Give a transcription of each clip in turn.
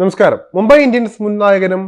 നമസ്കാരം. മുംബൈ ഇന്ത്യൻസ് മുൻ നായകനും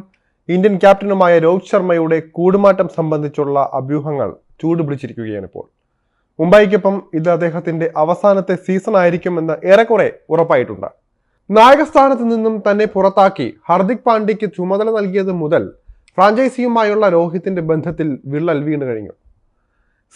ഇന്ത്യൻ ക്യാപ്റ്റനുമായ രോഹിത് ശർമ്മയുടെ കൂടുമാറ്റം സംബന്ധിച്ചുള്ള അഭ്യൂഹങ്ങൾ ചൂടുപിടിച്ചിരിക്കുകയാണ് ഇപ്പോൾ മുംബൈക്കൊപ്പം ഇത് അദ്ദേഹത്തിന്റെ അവസാനത്തെ സീസൺ ആയിരിക്കുമെന്ന് ഏറെക്കുറെ ഉറപ്പായിട്ടുണ്ട്. നായകസ്ഥാനത്ത് നിന്നും തന്നെ പുറത്താക്കി ഹർദിക് പാണ്ഡ്യയ്ക്ക് ചുമതല നൽകിയത് മുതൽ ഫ്രാഞ്ചൈസിയുമായുള്ള രോഹിത്തിന്റെ ബന്ധത്തിൽ വിള്ളൽ വീണു കഴിഞ്ഞു.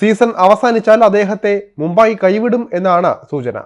സീസൺ അവസാനിച്ചാൽ അദ്ദേഹത്തെ മുംബൈ കൈവിടും എന്നാണ് സൂചന.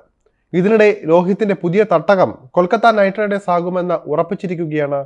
ഇതിനിടെ രോഹിത്തിന്റെ പുതിയ തട്ടകം കൊൽക്കത്ത നൈറ്റ് റൈഡേഴ്സ് ആകുമെന്ന് ഉറപ്പിച്ചിരിക്കുകയാണ്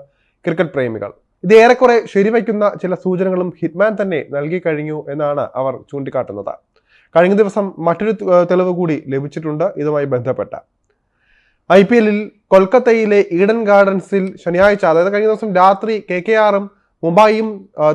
ക്രിക്കറ്റ് പ്രേമികൾ. ഇത് ഏറെക്കുറെ ശരിവയ്ക്കുന്ന ചില സൂചനകളും ഹിറ്റ്മാൻ തന്നെ നൽകി കഴിഞ്ഞു എന്നാണ് അവർ ചൂണ്ടിക്കാട്ടുന്നത്. കഴിഞ്ഞ ദിവസം മറ്റൊരു തെളിവ് കൂടി ലഭിച്ചിട്ടുണ്ട്. ഇതുമായി ബന്ധപ്പെട്ട ഐ പി എല്ലിൽ കൊൽക്കത്തയിലെ ഈഡൻ ഗാർഡൻസിൽ ശനിയാഴ്ച അതായത് കഴിഞ്ഞ ദിവസം രാത്രി കെ കെ ആറും മുംബൈയും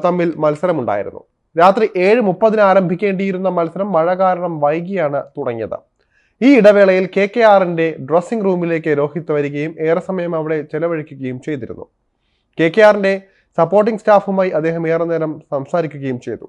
തമ്മിൽ മത്സരമുണ്ടായിരുന്നു. രാത്രി ഏഴ് മുപ്പതിന് ആരംഭിക്കേണ്ടിയിരുന്ന മത്സരം മഴ കാരണം വൈകിയാണ് തുടങ്ങിയത്. ഈ ഇടവേളയിൽ കെ കെ ആറിന്റെ ഡ്രസ്സിംഗ് റൂമിലേക്ക് രോഹിത് വരികയും ഏറെ സമയം അവിടെ ചെലവഴിക്കുകയും ചെയ്തിരുന്നു. കെ കെ ആറിന്റെ സപ്പോർട്ടിംഗ് സ്റ്റാഫുമായി അദ്ദേഹം ഏറെ നേരം സംസാരിക്കുകയും ചെയ്തു.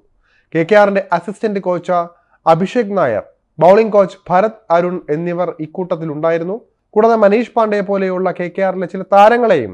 കെ കെ ആറിന്റെ assistant coach Abhishek Nair bowling coach Bharat Arun എന്നിവർ ഇക്കൂട്ടത്തിൽ ഉണ്ടായിരുന്നു. കൂടാതെ മനീഷ് പാണ്ഡെ പോലെയുള്ള കെ കെ ആറിലെ ചില താരങ്ങളെയും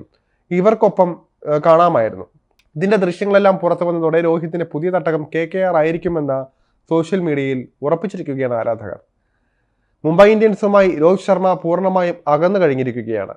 ഇവർക്കൊപ്പം കാണാമായിരുന്നു. ഇതിന്റെ ദൃശ്യങ്ങളെല്ലാം പുറത്തു വന്നതോടെ രോഹിത്തിന്റെ പുതിയ തട്ടകം കെ കെ ആർ ആയിരിക്കുമെന്ന സോഷ്യൽ മീഡിയയിൽ ഉറപ്പിച്ചിരിക്കുകയാണ് ആരാധകർ. മുംബൈ ഇന്ത്യൻസുമായി രോഹിത് ശർമ്മ പൂർണമായും അകന്നു കഴിഞ്ഞിരിക്കുകയാണ്.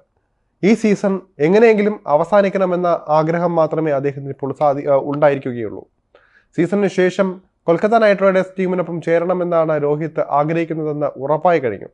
ഈ സീസൺ എങ്ങനെയെങ്കിലും അവസാനിക്കണമെന്ന ആഗ്രഹം മാത്രമേ അദ്ദേഹത്തിന് ഇപ്പോൾ സാധി ഉണ്ടായിരിക്കുകയുള്ളൂ. സീസണിന് ശേഷം കൊൽക്കത്ത നൈറ്റ് റൈഡേഴ്സ് ടീമിനൊപ്പം ചേരണമെന്നാണ് രോഹിത് ആഗ്രഹിക്കുന്നതെന്ന് ഉറപ്പായി കഴിഞ്ഞു.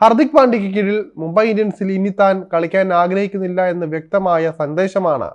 ഹർദിക് പാണ്ഡ്യയ്ക്ക് കീഴിൽ മുംബൈ ഇന്ത്യൻസിൽ ഇനി താൻ കളിക്കാൻ ആഗ്രഹിക്കുന്നില്ല എന്ന് വ്യക്തമായ സന്ദേശമാണ്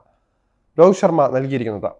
രോഹിത് ശർമ്മ നൽകിയിരിക്കുന്നത്.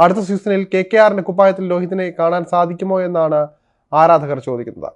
അടുത്ത സീസണിൽ കെ കെ ആറിന്റെ കുപ്പായത്തിൽ രോഹിതിനെ കാണാൻ സാധിക്കുമോ എന്നാണ് ആരാധകർ ചോദിക്കുന്നത്.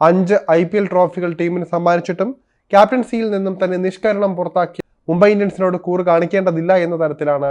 അഞ്ച് ഐ പി എൽ ട്രോഫികൾ ടീമിന് സമ്മാനിച്ചിട്ടും ക്യാപ്റ്റൻസിയിൽ നിന്നും തന്നെ നിഷ്കരണം പുറത്താക്കി മുംബൈ ഇന്ത്യൻസിനോട് കൂറ് കാണിക്കേണ്ടതില്ല എന്ന തരത്തിലാണ്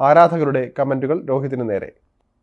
ആരാധകരുടെ കമന്റുകൾ രോഹിതിന് നേരെ.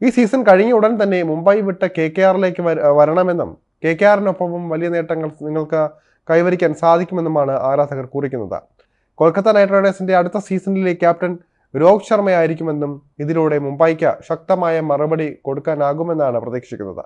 ഈ സീസൺ കഴിഞ്ഞ ഉടൻ തന്നെ മുംബൈ വിട്ട് കെ കെ ആറിലേക്ക് വരണമെന്നും കെ കെ ആറിനൊപ്പവും വലിയ നേട്ടങ്ങൾ നിങ്ങൾക്ക് കൈവരിക്കാൻ സാധിക്കുമെന്നുമാണ് ആരാധകർ കുറിക്കുന്നത്. കൊൽക്കത്ത നൈറ്റ് റൈഡേഴ്സിന്റെ അടുത്ത സീസണിലെ ക്യാപ്റ്റൻ രോഹിത് ശർമ്മയായിരിക്കുമെന്നും ഇതിലൂടെ മുംബൈക്ക് ശക്തമായ മറുപടി കൊടുക്കാനാകുമെന്നാണ് പ്രതീക്ഷിക്കുന്നത്.